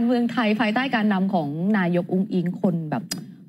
การเมืองไทยภายใต้การนำของนายกอุ้งอิงคนแบบ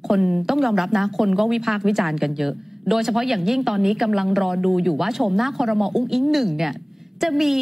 คนต้องยอมรับนะ คนก็วิพากษ์วิจารณ์กันเยอะ โดยเฉพาะอย่างยิ่งตอนนี้กำลังรอดูอยู่ว่าชมหน้าคอรมออุ้งอิงหนึ่งเนี่ย จะมี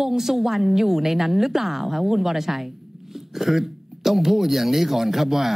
วงสุวรรณอยู่ในนั้นหรือเปล่าคะคุณวรชัย คือต้องพูดอย่างนี้ก่อนครับว่า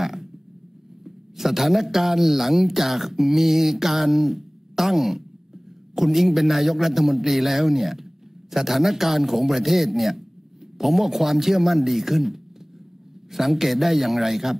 สถานการณ์หลังจากมีการตั้งคุณอิงเป็นนายกรัฐมนตรีแล้วเนี่ย สถานการณ์ของประเทศเนี่ย ผมว่าความเชื่อมั่นดีขึ้น สังเกตได้อย่างไรครับ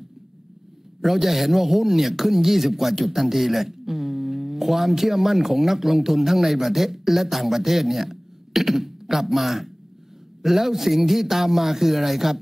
เราจะเห็นว่าหุ้นเนี่ยขึ้น 20 กว่าจุดทันทีเลยอืมความเชื่อมั่นของนักลงทุนทั้งในประเทศและต่างประเทศเนี่ย กลับมา แล้วสิ่งที่ตามมาคืออะไรครับ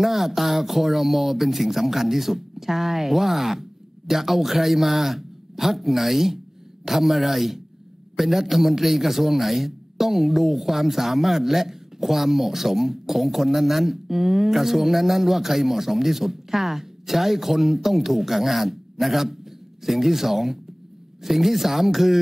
หน้าตาคอรมอเป็นสิ่งสำคัญที่สุด ใช่ ว่าจะเอาใครมาพักไหนทำอะไร เป็นรัฐมนตรีกระทรวงไหน ต้องดูความสามารถและ ความเหมาะสมของคนนั้นอืมๆกระทรวงนั้นๆ ว่าใครเหมาะสมที่สุดค่ะใช้คนต้องถูกกับงานนะครับ สิ่งที่สองสิ่งที่สามคือ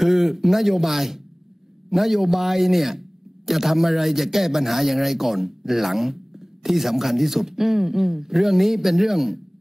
คือนโยบาย นโยบายเนี่ยจะทำอะไรจะแก้ปัญหาอย่างไรก่อนหลังที่สำคัญที่สุดอืมอืมเรื่องนี้เป็นเรื่อง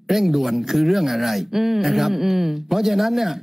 เร่งด่วนคือเรื่องอะไรอืมนะครับอืมเพราะฉะนั้นเนี่ย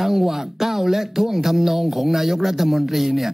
จังหวะก้าวและท่วงทำนองของนายกรัฐมนตรีเนี่ย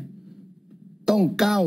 ต้องก้าว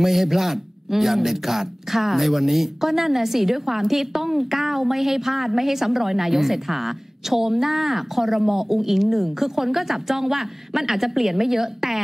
ไม่ให้พลาดอย่างเด็ดขาดค่ะในวันนี้ ก็นั่นนะสิด้วยความที่ต้องก้าวไม่ให้พลาดไม่ให้ซ้ำรอยนายกอืมเศรษฐาโชมหน้าคอรมออุงอิงหนึ่งคือคนก็จับจ้องว่ามันอาจจะเปลี่ยนไม่เยอะแต่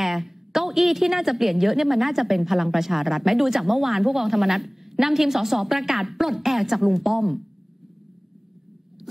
เก้าอี้ที่น่าจะเปลี่ยนเยอะเนี่ยมันน่าจะเป็นพลังประชารัฐไหมดูจากเมื่อวานผู้กองธรรมนัฐนำทีมสสประกาศปลดแอกจากลุงป้อม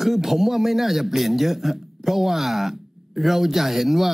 คือผมว่าไม่น่าจะเปลี่ยนเยอะฮะเพราะว่าเราจะเห็นว่า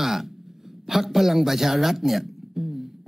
พักพลังประชารัฐเนี่ยอืม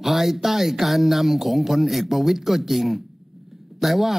ภายใต้การนำของพลเอกประวิตยก็จริง แต่ว่า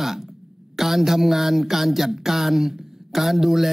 การทำงานการจัดการ การดูแล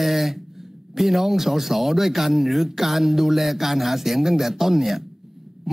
พี่น้องสสด้วยกัน หรือการดูแลการหาเสียงตั้งแต่ต้นเนี่ย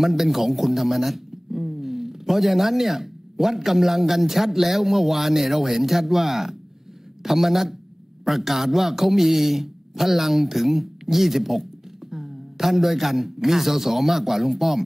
มันเป็นของคุณธรรมนัฐอืมเพราะฉะนั้นเนี่ยวัดกำลังกันชัดแล้วเมื่อวานเนี่ยเราเห็นชัดว่า ธรรมนัฐประกาศว่าเขามีพลังถึง 26อ่าท่านด้วยกัน มีค่ะสสมากกว่าลุงป้อม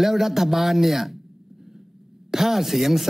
แล้วรัฐบาลเนี่ย ถ้าเสียง 319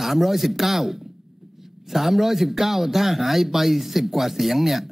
319 ถ้าหายไป 10 กว่าเสียงเนี่ย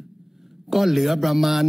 ก็เหลือประมาณ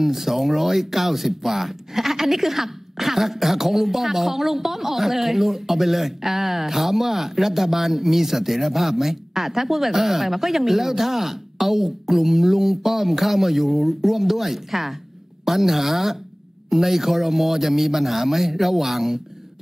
290กว่า อันนี้คือหักหักหักหักของลุงป้อมหักออกของลุงป้อมออกหักเลขยองลุงเอาไปเลยอ่าถามว่ารัฐบาลมีเสถียรภาพไหมอ่าถ้าพูดแบบเออแบบก็ยังมีอยู่แล้วถ้าเอากลุ่มลุงป้อมเข้ามาอยู่ร่วมด้วยค่ะ ปัญหาในคอรมอจะมีปัญหาไหม ระหว่าง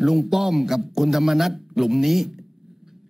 ลุงป้อมกับคุณธรรมนัฐกลุ่มนี้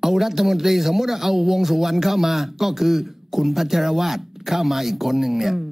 เอารัฐมนตรีสมมติว่าเอาวงสุวรรณเข้ามา ก็คือคุณพัชรวาทเข้ามาอีกคนหนึ่งเนี่ยอืม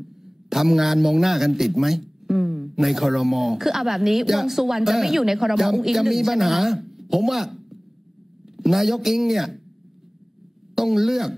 ทำงานมองหน้ากันติดไหมอืมในคอรมอคือเอาแบบนี้จะวงสุวรรณจะไม่อยู่ในคอรมอจะอุ้งอิงจะหนึ่มีงปัญหาใช่ไมผมว่านายกอิงเนี่ย ต้องเลือก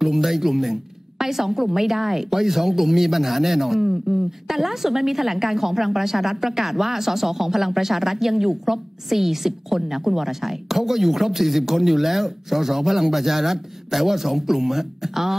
กลุ่มใดกลุ่มหนึ่ง ไปสองกลุ่มไม่ได้ไว้สองกลุ่มมีปัญหาแน่นอนอืมอืมแต่ล่าสุดมันมีแถลงการของพลังประชารัฐประกาศว่าสสของพลังประชารัฐยังอยู่ครบ 40 คนนะคุณวรชัยเขาก็อยู่ครบ 40 คนอยู่แล้วสสพลังประชารัฐ แต่ว่าสองกลุ่มฮะอ๋อ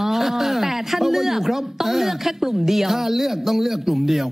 แต่ท่านเพราะว่าเลืออยู่กครบต้องเออเลือกแค่กลุ่มเดียว ถ้าเลือกต้องเลือกกลุ่มเดียว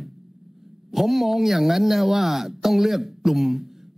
ผมมองอย่างนั้นนะว่าต้องเลือกกลุ่ม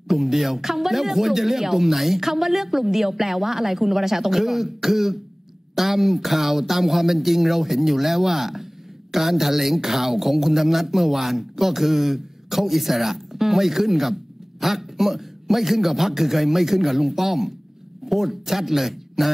กลุ่มเดียวคำว่าแล้วเลือกควรจะเลือกกลุ่มไหนคำว่าเลือกกลุ่มเดียวแปลว่าอะไรคุณวรชัยตรงนี้คือก่อนคือ ตามข่าวตามความเป็นจริงเราเห็นอยู่แล้วว่า การแถลงข่าวของคุณธรรมนัฐเมื่อวานก็คือเขาอิสระไม่ขึ้นกับพักไม่ไม่ขึ้นกับพักคือใครไม่ขึ้นกับลุงป้อม พูดชัดเลยนะ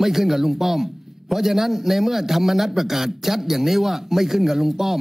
ไม่ขึ้นกับลุงป้อม เพราะฉะนั้นในเมื่อธรรมนัฐประกาศชัดอย่างนี้ว่าไม่ขึ้นกับลุงป้อม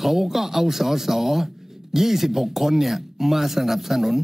เขาก็เอาสอสอ26 คนเนี่ยมาสนับสนุน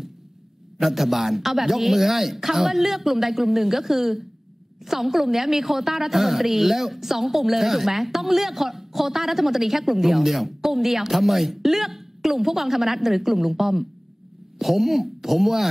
รัฐบาลเอาแบบยกนี้มือให้คำว่าเอเลือกกลุ่มใดกลุ่มหนึ่งก็คือ สองกลุ่มเนี้ยมีโควต้ารัฐมนตรีเออแล้วสองกลุ่มเลยใช่ถูกไหมต้องเลือกโคโควต้ารัฐมนตรีแค่กลุ่มเดียว กลุ่มเดียวกลุ่มเดียวทำไม เลือกกลุ่มผู้กองธรรมนัฐหรือกลุ่มลุงป้อม ผมผมว่า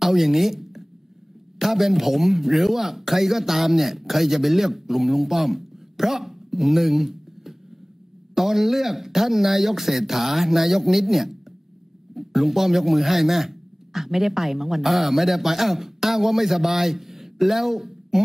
เอาอย่างนี้ ถ้าเป็นผมหรือว่าใครก็ตามเนี่ย ใครจะไปเลือกกลุ่มลุงป้อม เพราะหนึ่งตอนเลือกท่านนายกเศรษฐานายกนิดเนี่ยลุงป้อมยกมือให้ไหมอะไม่ได้ไปมั้งวันนั้นอ่าไม่ได้ไปอ้าวอ้างว่าไม่สบาย แล้ว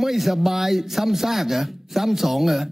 ไม่สบายซ้ำซากเหรอซ้ำสองเหรอ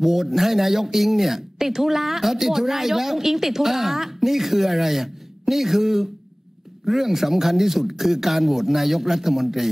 โหวตให้นายกอิงเนี่ย ติดธุระเอาติดธุระโหวตนายอีกกแล้วอุ้งอิงติดธุระอ่านี่คืออะไรอะนี่คือเรื่องสำคัญที่สุดคือการโหวตนายกรัฐมนตรี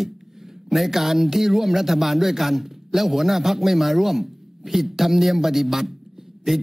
ในการที่ร่วมรัฐบาลด้วยกัน แล้วหัวหน้าพักไม่มาร่วม ผิดธรรมเนียมปฏิบัติผิด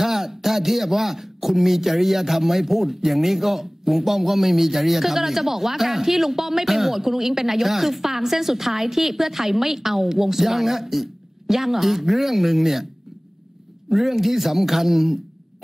ถ้าถ้าเทียบว่าคุณมีจริยธรรมไหมพูด อย่างนี้ก็ ลุงป้อมก็ไม่มีจริยธรคืรอมกำลังจะบอกว่าการอ่ที่ลุงป้อมไม่ไปอ่าโหวตคุณลุงอิงเป็นนายกใช่คือฟางเส้นสุดท้ายที่เพื่อไทยไม่เอาวงสุวยัรงรณนะอีกยังเหรออีคะกเรื่องหนึ่งเนี่ย เรื่องที่สำคัญ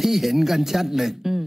ที่เห็นกันชัดเลยอืม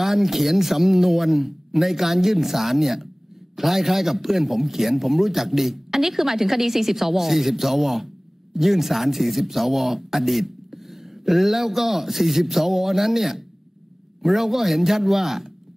การเขียนสำนวนในการยื่นสารเนี่ย คล้ายๆ กับเพื่อนผมเขียน ผมรู้จักดี อันนี้คือหมายถึงคดี 40 สว 40 สว ยื่นสาร40 สว อดีต แล้วก็ 40 สวนั้นเนี่ย เราก็เห็นชัดว่า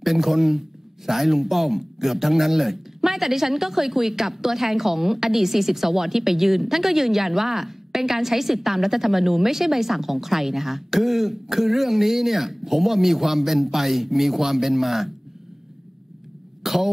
เป็นคนสายลุงป้อมเกือบทั้งนั้นเลย ไม่แต่ดิฉันก็เคยคุยกับตัวแทนของอดีต 40 สวที่ไปยื่นท่านก็ยืนยันว่าเป็นการใช้สิทธิตามรัฐธรรมนูญไม่ใช่ใบสั่งของใครนะคะ คือคือเรื่องนี้เนี่ย ผมว่ามีความเป็นไป มีความเป็นมาเขา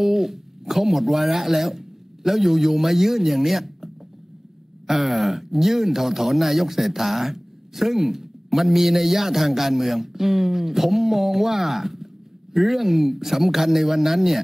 เขาหมดวาระแล้ว แล้วอยู่ๆมายื่นอย่างเนี้ยเอ่อยื่นถอดถอนนายกเศรษฐา ซึ่งมันมีในยยะทางการเมืองอืมผมมองว่า เรื่องสำคัญในวันนั้นเนี่ย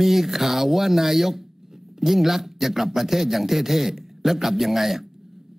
มีข่าวว่านายกยิ่งรักษณ์จะกลับประเทศอย่างเท่ๆ แล้วกลับยังไงอะ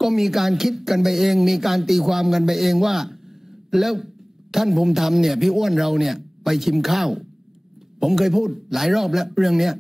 ก็มีการคิดกันไปเอง มีการตีความกันไปเองว่า แล้วท่านภูมิธรรมเนี่ย พี่อ้วนเราเนี่ย ไปชิมข้าว ผมเคยพูดหลายรอบแล้วเรื่องเนี้ย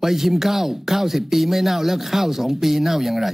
ไปชิมข้าวข้าวสิบปีไม่เน่าแล้วข้าวสองปีเน่าอย่างไร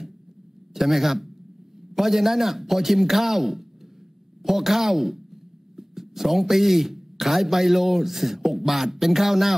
ใช่ไหมครับ เพราะฉะนั้นอะ พอชิมข้าว พอข้าว สองปี ขายไปโลหกบาท เป็นข้าวเน่า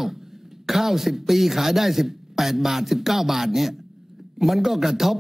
ข้าวสิบปีขายได้สิบแปดบาทสิบเก้าบาทเนี่ย มันก็กระทบ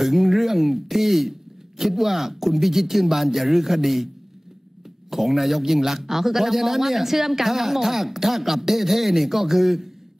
ถึงเรื่องที่คิดว่าคุณพิชิตชื่นบานจะรื้อคดีของนายกยิ่งรักษณ์อ๋อคือกำลังมองว่ามันเชื่อมกันถ้าทั้งหมดถ้าถ้ากลับเท่ๆนี่ก็คือ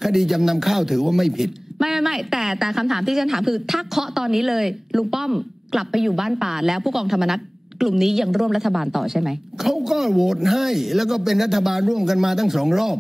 คดีจำนำข้าวถือว่าไม่ผิด ไม่ไม่ไม่แต่แต่คำถามที่ฉันถามคือ ถ้าเคาะตอนนี้เลยลุงป้อมกลับไปอยู่บ้านป่าแล้วผู้กองธรรมนัฐ กลุ่มนี้ยังร่วมรัฐบาลต่อใช่ไหม เขาก็โหวตให้แล้วก็เป็นรัฐบาลร่วมกันมาตั้งสองรอบ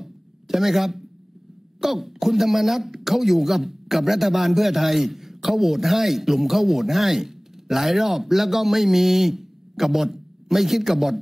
ใช่ไหมครับ ก็คุณธรรมนัฐเขาอยู่กับกับรัฐบาลเพื่อไทยเขาโหวตให้กลุ่มเขาโหวตให้ หลายรอบแล้วก็ไม่มีกบฏไม่คิดกบฏ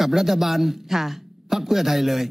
กับรัฐบาลค่ะพรรคเพื่อไทยเลย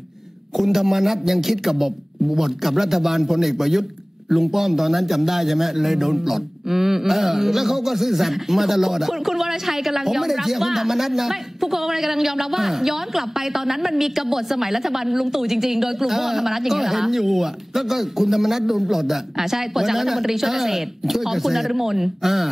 คุณธรรมนัฐยังคิดกับบทบทกับรัฐบาลพลเอกประยุทธ์ ลุงป้อมตอนนั้นจำได้ใช่ไหมเลยโดนปลดอืมอืมเออ แล้วเขาก็ซื่อสัตย์มาตลอดอะคุณคุณวรชัยกำลังผมยอมไม่ได้รับเชียร์คุณว่าธรรมนัสนะไม่ผู้กองวรชัยกำลังยอมรับว่าอ่า ย้อนกลับไปตอนนั้นมันมีกบฏสมัยรัฐบาลลุงตู่จริงๆ โดยกลุ่มผู้กองธรรมนัฐอย่างก็นี้เหรอเห็นคะอยู่อะก็ก็คุณธรรมนัฐโดนปลดอะอ่าใช่ปลดจากรัฐมนตรีช่วยเกษตรช่วยของเกษตคุณนฤมลอ่า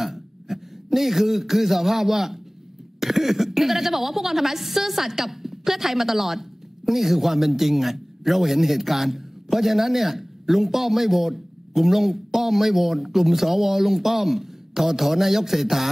นี่คือคือสภาพว่าคือกำลังจะบอกว่าผู้กองธรรมนัฐซื่อสัตย์กับเพื่อไทยมาตลอด นี่คือความเป็นจริงไงเราเห็นเหตุการณ์ เพราะฉะนั้นเนี่ยลุงป้อมไม่โหวต กลุ่มลุงป้อมไม่โหวตกลุ่มสวลุงป้อมถอดถอนนายกเศรษฐา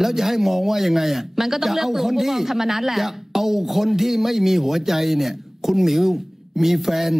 แล้วจะให้มองว่ายังไงอะมันก็ต้องเลือกกลุ่มผู้กองธรรมนัสแหละจะเอาคนที่ไม่มีหัวใจเนี่ย คุณหมิวมีแฟน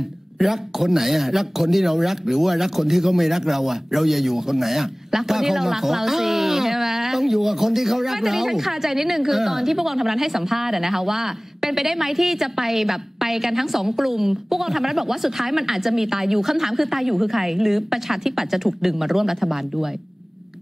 รักคนไหนอะรักคนที่เรารักหรือว่ารักคนที่เขาไม่รักเราอะ เราจะอยู่กับคนไหนอะรักคนที่เรารักถ้ขเราสิอ่าใช่ไหมต้องอยู่กับคนที่เขารักไม่แต่เราที่ฉันคาใจนิดนึงคือเออตอนที่ผู้กองธรรมนัฐให้สัมภาษณ์อะนะคะว่า เป็นไปได้ไหมที่จะไปแบบไปกันทั้งสองกลุ่ม ผู้กองธรรมนัฐบอกว่าสุดท้ายมันอาจจะมีตายอยู่คำถามคือตายอยู่คือใคร หรือประชาธิปัตย์จะถูกดึงมาร่วมรัฐบาลด้วย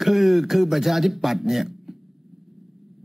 คือคือประชาธิปัตย์เนี่ย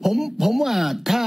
ผมผมว่าถ้า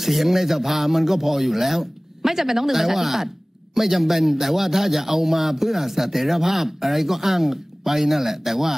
เสียงในสภามันก็พออยู่แล้ว ไม่จำเป็นต้องดึงปแต่ระชาว่าธิปัตย์ ไม่จำเป็นแต่ว่าถ้าจะเอามาเพื่อเสถียรภาพอะไรก็อ้างไปนั่นแหละ แต่ว่า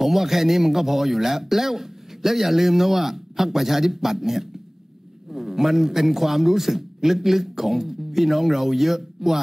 ผมว่าแค่นี้มันก็พออยู่แล้ว แล้วแล้วอย่าลืมนะว่าพรรคประชาธิปัตย์เนี่ย มันเป็นความรู้สึกลึกๆของพี่น้องเราเยอะว่า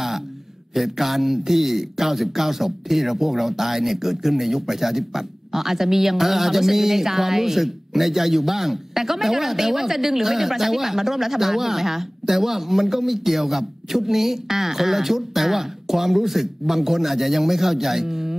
เหตุการณ์ที่ 99 ศพที่เราพวกเราตายเนี่ยเกิดขึ้นในยุคประชาธิปัตย์ อ๋ออาจจะมียังเอมีอคอาจวามจะรู้สึกมีอยู่ในใจความรู้สึกในใจอยู่บ้าง แต่ก็ไม่การันตีว่าจะดึงหรือไม่ดึงประชาธิปัตย์มาร่วมรัฐบาลแต่ถูกไหมคะแต่ว่ามันก็ไม่เกี่ยวกับชุดนี้อ่าคนละอ่าชุด แต่อ่าว่าความรู้สึกบางคนอาจจะยังไม่เข้าใจ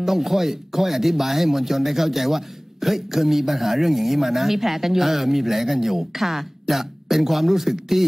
ต้องค่อยค่อยอธิบายให้มวลชนได้เข้าใจว่าเฮ้ยเคยมีปัญหาเรื่องอย่างนี้มานะ มีแผลกันอยู่เออมีแผลกันอยู่ค่ะ จะเป็นความรู้สึกที่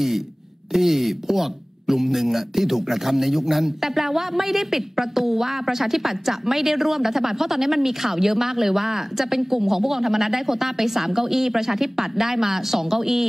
ที่พวกก ลุ่มหนึ่งอะที่ถูกกระทำในยุคนั้น แต่แปลว่าไม่ได้ปิดประตูว่าประชาธิปัตย์จะไม่ได้ร่วมรัฐบาลเพราะตอนนี้มันมีข่าวเยอะมากเลยว่า จะเป็นกลุ่มของผู้กองธรรมนัฐได้โควต้าไปสามเก้าอี้ ประชาธิปัตย์ได้มาสองเก้าอี้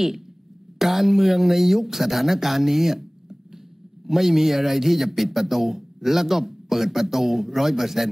การเมืองในยุคสถานการณ์นี้อะไม่มีอะไรที่จะปิดประตู แล้วก็เปิดประตูร้อยเปอร์เซ็นใ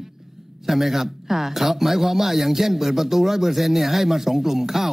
ช่ไหมครับค่ะครับ หมายความว่าอย่างเช่นเปิดประตูร้อยเปอร์เซ็นเนี่ยให้มาสองกลุ่มเข้า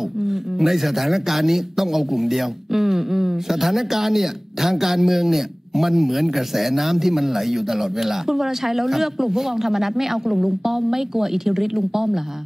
ในสถานการณ์นี้ต้องเอากลุ่มเดียวอืมอืมสถานการณ์เนี่ยทางการเมืองเนี่ยมันเหมือนกระแสน้ำที่มันไหลอยู่ตลอดเวลา คุณวรชัยแล้วครับเลือกกลุ่มผู้กองธรรมนัฐไม่เอากลุ่มลุงป้อมไม่กลัวอิทธิฤทธิ์ลุงป้อมเหรอคะ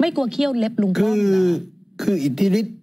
ไม่กลัวเคี่ยวเล็บลุงป้คืออมเหรอคืออิทธิฤทธิ์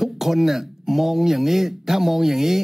ทุกคนน่ะมองอย่างนี้ถ้ามองอย่างนี้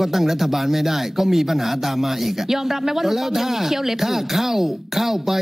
ก็ตั้งรัฐบาลไม่ได้ ก็มีปัญหาตามมาอีกอะยอมรับไหมว่าลุงแล้ป้วอมยังถ้ามีเคี่ยวเล็บอถ้ายู่เข้าเข้าไป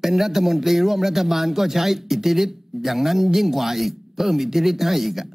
เป็นรัฐมนตรีร่วมรัฐบาลก็ใช้อิทธิฤทธิ์อย่างนั้นยิ่งกว่าอีก เพิ่มอิทธิฤทธิ์ให้อีกอะ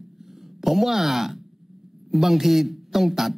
ผมว่าบางทีต้องตัด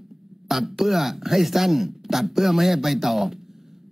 ตัดเพื่อให้สั้น ตัดเพื่อไม่ให้ไปต่อ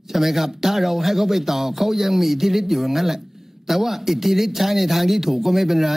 ใช่ไหมครับ ถ้าเราให้เขาไปต่อเขายังมีอิทธิฤทธิ์อยู่อย่างนั้นแหละ แต่ว่าอิทธิฤทธิ์ใช้ในทางที่ถูกก็ไม่เป็นไร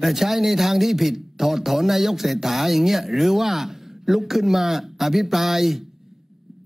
แต่ใช้ในทางที่ผิดถอดถอนนายกเศรษฐาอย่างเงี้ยหรือว่า ลุกขึ้นมาอภิปราย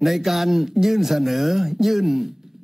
ในการยื่นเสนอยื่น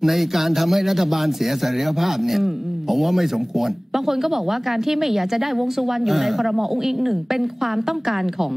ในการทำให้รัฐบาลเสียเสถียรภาพเนี่ยอืมอืมผมว่าไม่สมควร บางคนก็บอกว่าการที่ไม่อยากจะได้วงสุวรรณอยู่อ่าในครมอุ้งอิงหนึ่งเป็นความต้องการของ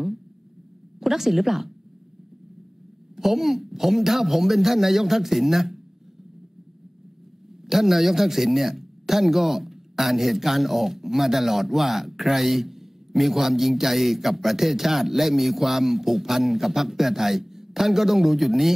คุณทักษิณหรือเปล่า ผมผมถ้าผมเป็นท่านนายกทักษิณนะท่านนายกทักษิณเนี่ย ท่านก็อ่านเหตุการณ์ออกมาตลอดว่าใคร มีความจริงใจกับประเทศชาติ และมีความผูกพันกับพรรคเพื่อไทย ท่านก็ต้องดูจุดนี้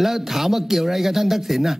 แล้วถามว่าเกี่ยวอะไรกับท่านทักษิณนะ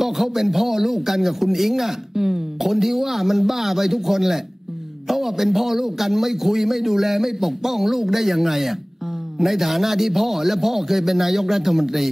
ก็เขาเป็นพ่อลูกกันกับคุณอิงอะ่ะอืมคนที่ว่ามันบ้าไปทุกคนแหละอืมเพราะว่าเป็นพ่อลูกกันไม่คุยไม่ดูแลไม่ปกป้องลูกได้ยังไงอะอ่าในฐานะที่พ่อและพ่อเคยเป็นนายกรัฐมนตรี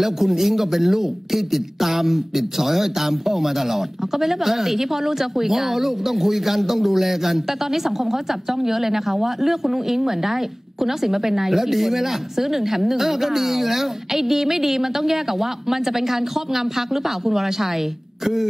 แล้วคุณอิงก็เป็นลูกที่ติดตามติดสอยห้อยตามพ่อมาตลอดอ๋อก็เป็นเรื่องปกติอ่าที่พ่อลูกจะคุยพ่กัอนลูกต้องคุยกันต้องดูแลกัน แต่ตอนนี้สังคมเขาจับจ้องเยอะเลยนะคะว่าเลือกคุณนุ้งอิงเหมือนได้คุณทักษิณมาเป็นนายกแล้วดีอีกคนไหมล่ะซื้อหนึ่งแถมหนึ่งเออหรืเปก็ล่าดีอยู่แล้ว ไอ้ดีไม่ดีมันต้องแยกกับว่า มันจะเป็นการครอบงำพักหรือเปล่าคุณวรชัย คือ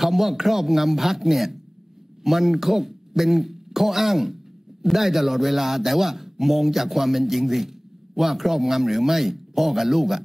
คำว่าครอบงำพักเนี่ย มันก็เป็นข้ออ้างได้ตลอดเวลา แต่ว่ามองจากความเป็นจริงสิว่าครอบงำหรือไม่พ่อกับลูกอะ่ะ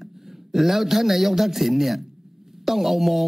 แล้วท่านนายกทักษิณเนี่ยต้องเอามอง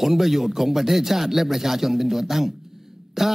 ผลประโยชน์ของประเทศชาติและประชาชนเป็นตัวตั้ง ถ้า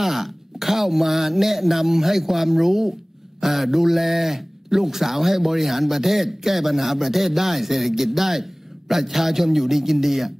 เข้ามาแนะนำให้ความรู้ดูแลลูกสาวให้บริหารประเทศ แก้ปัญหาประเทศได้ เศรษฐกิจได้ ประชาชนอยู่ดีกินดีอะ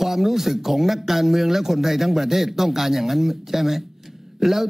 ความรู้สึกของนักการเมืองและคนไทยทั้งประเทศต้องการอย่างนั้นใช่ไหมแล้ว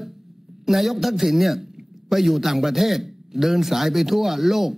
นายกทักษิณเนี่ยไปอยู่ต่างประเทศ เดินสายไปทั่วโลก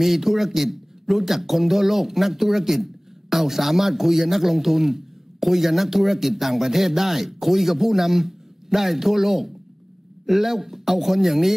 มีธุรกิจ รู้จักคนทั่วโลกนักธุรกิจ เอาสามารถคุยกับนักลงทุน คุยกับนักธุรกิจต่างประเทศได้ คุยกับผู้นำได้ทั่วโลก แล้วเอาคนอย่างนี้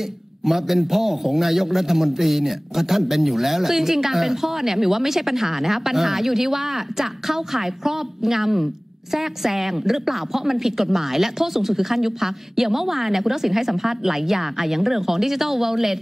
มาเป็นพ่อของนายกรัฐมนตรีเนี่ยก็ท่านเป็นอยู่แล้วแหละคือจริงๆการเป็นพ่อเนี่ยหมายว่าไม่ใช่ปัญหานะคะปัญหาอ่าอยู่ที่ว่าจะเข้าข่ายครอบงำ แทรกแซงหรือเปล่าเพราะมันผิดกฎหมายและโทษสูงสุดคือขั้นยุบพักอย่างเมื่อวานเนี่ยคุณทักษิณให้สัมภาษณ์หลายอย่างอะอย่างเรื่องของดิจิทัลวอลเล็ต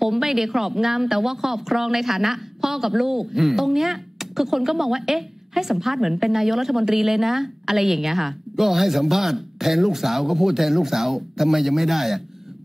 ผมไม่ได้ครอบงำแต่ว่าครอบครองในฐานะพ่อกับลูกอืมตรงเนี้ยคือคนก็มองว่า เอ๊ะ ให้สัมภาษณ์เหมือนเป็นนายกรัฐมนตรีเลยนะ อะไรอย่างเงี้ยค่ะ ก็ให้สัมภาษณ์แทนลูกสาวก็พูดแทนลูกสาวทำไมจะไม่ได้อะ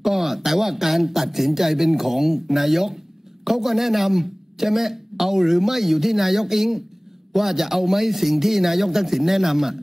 ก็แต่ว่าการตัดสินใจเป็นของนายกเขาก็แนะนำใช่ไหมเอาหรือไม่อยู่ที่นายกอิง ว่าจะเอาไหมสิ่งที่นายกทักษิณแนะนำอะ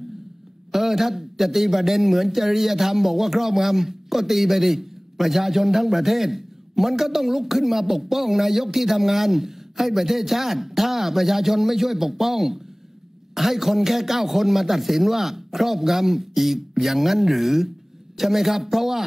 เออ ถ้าจะตีประเด็นเหมือนจริยธรรมบอกว่าครอบงำก็ตีไปดิ ประชาชนทั้งประเทศ มันก็ต้องลุกขึ้นมาปกป้อง นายกที่ทำงาน ให้ประเทศชาติ ถ้าประชาชนไม่ช่วยปกป้อง ให้คนแค่เก้าคนมาตัดสินว่าครอบงำอีกอย่างนั้นหรือ ใช่ไหมครับ เพราะว่า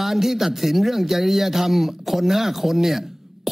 การที่ตัดสินเรื่องจริยธรรมคนห้าคนเนี่ย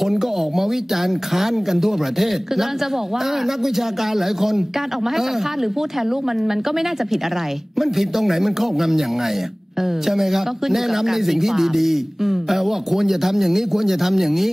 คนก็ออกมาวิจารณ์ค้านกันทั่วประเทศ คือกำลังจะบอกว่าเนักวิชาการหลายคน การออกมาให้สัมภาษณ์หรือพูดแทนลูกมันมันก็ไม่น่าจะผิดอะไร มันผิดตรงไหนมันครอบงำอย่างไงอะเออใช่ไหมครับก็ขึ้นอยู่แนะกับนำในสิ่งที่การตีความดีอืมๆเออว่าควรจะทำอย่างนี้ควรจะทำอย่างนี้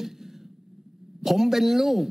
ผมเป็นลูก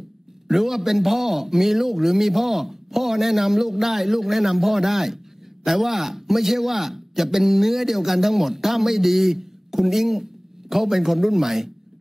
หรือว่าเป็นพ่อมีลูกหรือมีพ่อ พ่อแนะนำลูกได้ ลูกแนะนำพ่อได้ แต่ว่าไม่ใช่ว่าจะเป็นเนื้อเดียวกันทั้งหมด ถ้าไม่ดีคุณอิงเขาเป็นคนรุ่นใหม่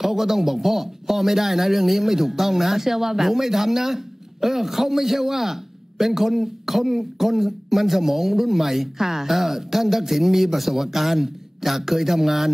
เขาก็ต้องบอกพ่อ พ่อไม่ได้นะ เรื่องนี้ไม่ถูกต้องนะเขาเชื่อว่าแบบหนูไม่ทำนะ เออเขาไม่ใช่ว่า เป็นคนคนคนมันสมองรุ่นใหม่ค่ะเอ่อท่านทักษิณมีประสบการณ์ จากเคยทำงาน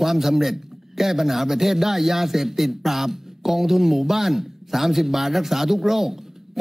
ความสำเร็จ แก้ปัญหาประเทศได้ยาเสพติดปราบ กองทุนหมู่บ้าน 30 บาทรักษาทุกโรค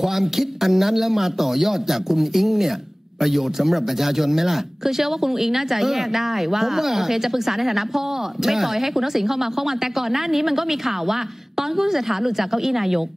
ความคิดอันนั้นแล้วมาต่อยอดจากคุณอิงเนี่ย ประโยชน์สำหรับประชาชนไหมล่ะ คือเชื่อว่าคุณอุ้งอิงน่าจะเออแยกได้ว่าผมว่าโอเคจะปรึกษาในฐานะพ่อใช่ไม่ปล่อยให้คุณทักษิณเข้ามาข้อมันแต่ก่อนหน้านี้มันก็มีข่าวว่า ตอนคุณเศรษฐาหลุดจากเก้าอี้นายก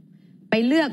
ไปเลือก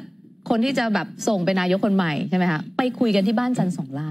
คนที่จะแบบส่งเป็นนายกคนใหม่ใช่ไหมคะไปคุยกันที่บ้านจันทร์สองล่า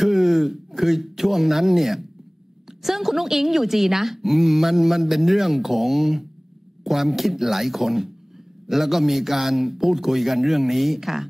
คือคือช่วงนั้นเนี่ย ซึ่งคุณนุ้งอิงอยู่จีนนะ มันมันเป็นเรื่องของความคิดหลายคน แล้วก็มีการพูดคุยกันเรื่องนี้ค่ะ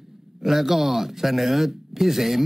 แล้วก็เสนอพี่เสม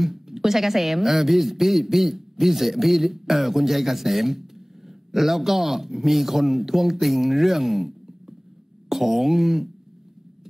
คุณชัยเกษมเออพี่พี่พี่พี่เสพี่เออคุณชัยเกษม แล้วก็มีคนท้วงติงเรื่องของ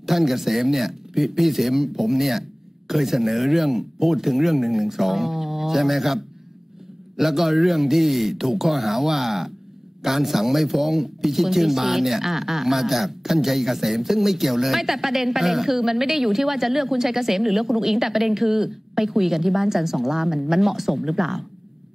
ท่านเกษมเนี่ย พี่พี่เสมผมเนี่ย เคยเสนอเรื่องพูดถึงเรื่องหนึ่งหนึ่งสองอ๋อใช่ไหมครับ แล้วก็เรื่องที่ถูกข้อหาว่า การสั่งไม่ฟ้องพิชิตคุณชื่นพิชิตบานเนี่ยอ่าอ่าอ่ามมาจากท่านชัยเกษมซึ่งไม่เกี่ยวเลยไม่แต่ประเด็นประเด็นเออคือมันไม่ได้อยู่ที่ว่าจะเลือกคุณชัยเกษมหรือเลือกคุณลุงอิงแต่ประเด็นคือ ไปคุยกันที่บ้านจันทร์สองล่ามันมันเหมาะสมหรือเปล่า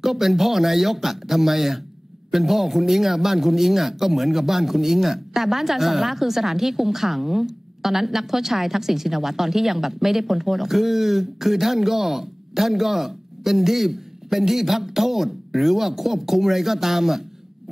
ก็เป็นพ่อนายกอะทำไมอะเป็นพ่อคุณอิงอะบ้านคุณอิงอะก็เหมือนกับบ้านคุณอิงอะแต่บ้านจันทร์สองเออล่าคือสถานที่คุมขัง ตอนนั้นนักโทษชายทักษิณชินวัตรตอนที่ยังแบบไม่ได้พ้นโทษออกมาคือคือท่านก็ท่านก็เป็นที่เป็นที่พักโทษ หรือว่าควบคุมอะไรก็ตามอะ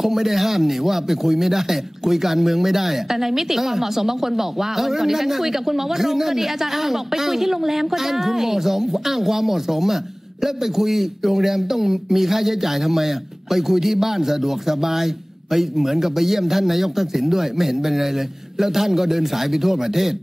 คงไม่ได้ห้ามนี่ว่าไปคุยไม่ได้ คุยการเมืองไม่ได้อะแต่ในมิติเออความเหมาะสมบางคนบอกว่าเออวันก่อนที่ฉันนั่นๆคุยกับคุณหมอว่าคืโรงนั่คนดีอาจารย์อาบอกไปคุยที่โรงแรมก็ได้อ้างคุณเหมาะสมอ้างความเหมาะสมอะแล้วไปคุยโรงแรมต้องมีค่าใช้จ่ายทำไมอะไปคุยที่บ้านสะดวกสบาย ไปเหมือนกับไปเยี่ยมท่านนายกทักษิณด้วย ไม่เห็นเป็นไรเลย แล้วท่านก็เดินสายไปทั่วประเทศ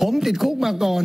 ผมติดคุกมาก่อน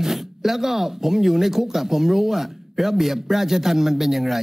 แล้วก็ผมอยู่ในคุกอะผมรู้ว่าระเบียบราชทัณฑ์มันเป็นอย่างไร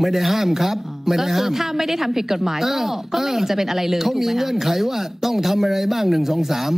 ไม่ได้ห้ามครับ ไม่ก็ได้คือห้ามถ้าไม่ได้ทำผิดกฎหมายเอก็อก็ไม่เห็นจะเป็นอะไรเลยเขามีถูกไหเงื่อคะนไขว่าต้องทำอะไรบ้างหนึ่งสองสาม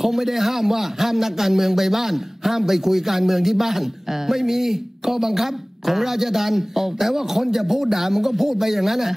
เขาไม่ได้ห้ามว่าห้ามนักการเมืองไปบ้าน ห้ามไปคุยการเมืองที่บ้านเออไม่มีข้อบังคับของอะราชทัณฑ์โอ้แต่ว่าคนจะพูดด่ามันก็พูดไปอย่างนั้นอะ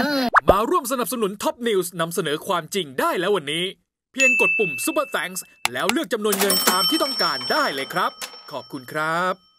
เออมาร่วมสนับสนุนท็อปนิวส์นำเสนอความจริงได้แล้ววันนี้ เพียงกดปุ่ม Super Thanks แล้วเลือกจำนวนเงินตามที่ต้องการได้เลยครับ ขอบคุณครับ